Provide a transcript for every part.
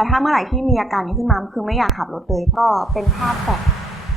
แต่ถ้าเมื่อไหร่ที่มีอาการนี้ขึ้นมาคือไม่อยากขับรถเลยก็เป็นภาพแบบ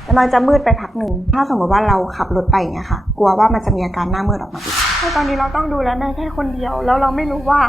แล้วมันจะมืดไปพักหนึ่ง ถ้าสมมติว่าเราขับรถไปอย่างเงี้ยค่ะ กลัวว่ามันจะมีอาการหน้ามืดออกมาอีกถ้าตอนนี้เราต้องดูแลแม่แค่คนเดียว แล้วเราไม่รู้ว่า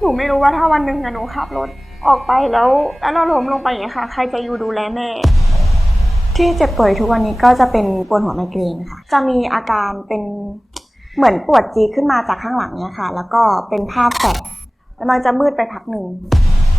หนูไม่รู้ว่าถ้าวันหนึ่งอะหนูขับรถออกไปแล้ว แล้วเราล้มลงไปอย่างเงี้ยค่ะ ใครจะอยู่ดูแลแม่ ที่เจ็บป่วยทุกวันนี้ก็จะเป็นปวดหัวไมเกรนค่ะ จะมีอาการเป็นเหมือนปวดจี๊ดขึ้นมาจากข้างหลังเนี่ยค่ะ แล้วก็เป็นภาพแฟลชแล้วมันจะมืดไปพักหนึ่ง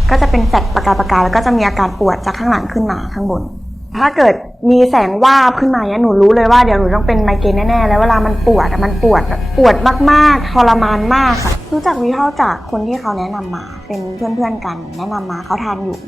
ก็จะเป็นแฟลชประกายประกายแล้วก็จะมีอาการปวดจากข้างหลังขึ้นมาข้างบน ถ้าเกิดมีแสงวาบขึ้นมาเนี่ยหนูรู้เลยว่าเดี๋ยวหนูต้องเป็นไมเกรนแน่ๆแล้วเวลามันปวดมันปวดแบบปวดมากๆทรมานมากค่ะ รู้จักวิท่าจากคนที่เขาแนะนำมา เป็นเพื่อนๆกัน แนะนำมาเขาทานอยู่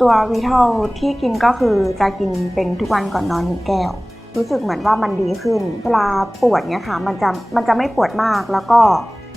ตัววีทอลที่กินก็คือจะกินเป็นทุกวันก่อนนอนหนึ่งแก้วรู้สึกเหมือนว่ามันดีขึ้น เวลาปวดเนี้ยค่ะ มันจะมันจะไม่ปวดมากแล้วก็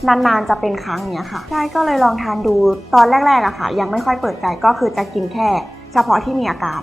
นานๆจะเป็นครั้งเนี้ยค่ะใช่ก็เลยลองทานดูตอนแรกๆอะค่ะ ยังไม่ค่อยเปิดใจก็คือจะกินแค่ เฉพาะที่มีอาการ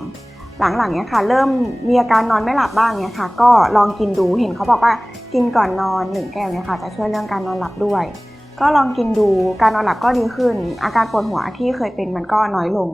หลังๆเนี้ยค่ะ เริ่มมีอาการนอนไม่หลับบ้างเนี้ยค่ะ ก็ลองกินดูเห็นเขาบอกว่ากินก่อนนอนหนึ่งแก้วเนี้ยค่ะ จะช่วยเรื่องการนอนหลับด้วย ก็ลองกินดูการนอนหลับก็ดีขึ้น อาการปวดหัวที่เคยเป็นมันก็น้อยลง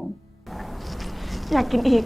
อยากกินอีก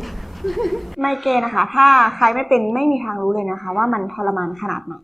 ไมเกรนนะคะ ถ้าใครไม่เป็นไม่มีทางรู้เลยนะคะ ว่ามันทรมานขนาดไหน